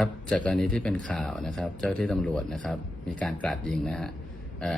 ครับจากกรณีที่เป็นข่าวนะครับ เจ้าที่ตำรวจนะครับ มีการกราดยิงนะฮะ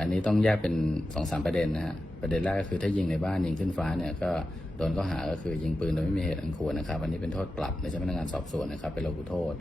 อันนี้ต้องแยกเป็นสองสามประเด็นนะฮะประเด็นแรกก็คือถ้ายิงในบ้านยิงขึ้นฟ้าเนี่ยก็โดนข้อหาก็คือยิงปืนโดยไม่มีเหตุอันควรนะครับ อันนี้เป็นโทษปรับในชั้นพนักงานสอบสวนนะครับเป็นระหุโทษ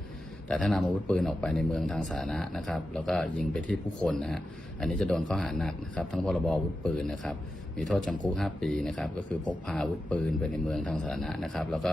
แต่ถ้านำอาวุธปืนออกไปในเมืองทางสาธารณะนะครับ แล้วก็ยิงไปที่ผู้คนนะฮะอันนี้จะโดนข้อหาหนักนะครับ ทั้งพรบอาวุธปืนนะครับ มีโทษจำคุก 5 ปีนะครับ ก็คือพกพาอาวุธปืนไปในเมืองทางสาธารณะนะครับ แล้วก็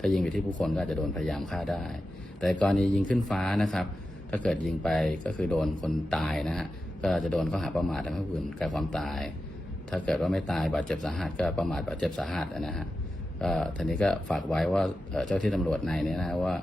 ถ้ายิงไปที่ผู้คนก็จะโดนพยายามฆ่าได้ แต่กรณียิงขึ้นฟ้านะครับ ถ้าเกิดยิงไปก็คือโดนคนตายนะฮะก็จะโดนข้อหาประมาททำให้ผู้อื่นแก่ความตาย ถ้าเกิดว่าไม่ตายบาดเจ็บสาหัสก็ประมาทบาดเจ็บสาหัสนะฮะก็ทีนี้ก็ฝากไว้ว่าเจ้าที่ตำรวจในนี้นะว่า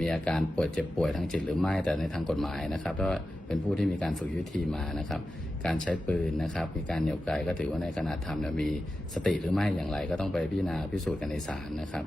มีอาการป่วยเจ็บป่วยทางจิตหรือไม่แต่ในทางกฎหมายนะครับถ้าเป็นผู้ที่มีการฝึกยุทธีมานะครับ การใช้ปืนนะครับ มีการเหนี่ยวไกก็ถือว่าในขณะทำเนี่ยมีสติหรือไม่อย่างไรก็ต้องไปพิจารณาพิสูจน์กันในศาลนะครับ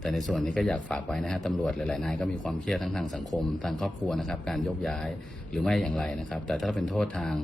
แต่ในส่วนนี้ก็อยากฝากไว้นะฮะตำรวจหลายๆนายก็มีความเครียดทั้งทางสังคมทางครอบครัวนะครับ การยกย้ายหรือไม่อย่างไรนะครับ แต่ถ้าเป็นโทษทาง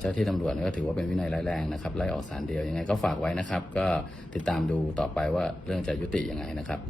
เจ้าที่ตำรวจก็ถือว่าเป็นวินัยร้ายแรงนะครับไล่ออกสารเดียวยังไงก็ฝากไว้นะครับ ก็ติดตามดูต่อไปว่าเรื่องจะยุติยังไงนะครับ